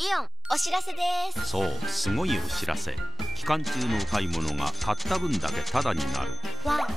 イオンお知らせです。そうすごいお知らせ。期間中のお買い物が買った分だけタダになる。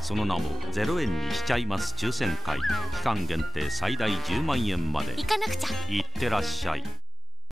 その名も0円にしちゃいます抽選会。期間限定最大10万円まで。行かなくちゃ。いってらっしゃい。